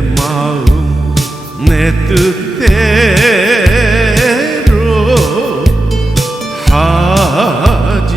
마음 내 뜻대로 하지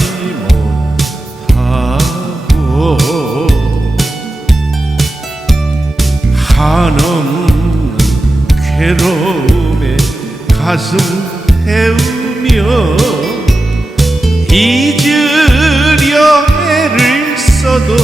못하고 한없는 괴로움에 가슴 태우며 잊으려 애를 써도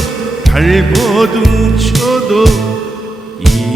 발버둥 쳐도 잊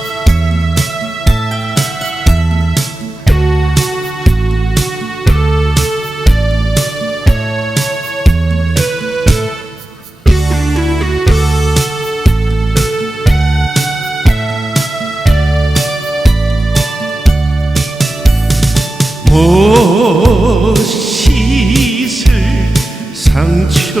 씻을 상처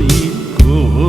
입고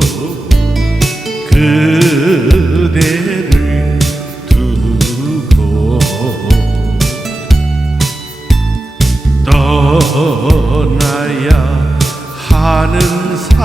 그대를 두고 떠나야 하는 사정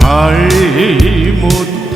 말 못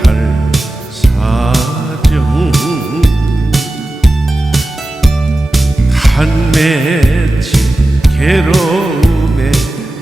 맺힌 괴로움에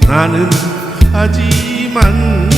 나는 하지만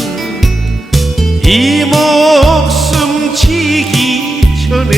이 목숨 지기 전에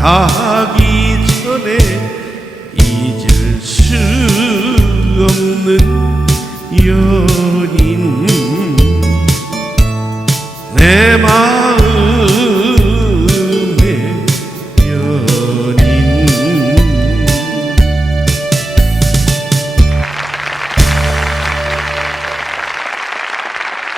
가기 전에 잊을 수 없는 연인. 내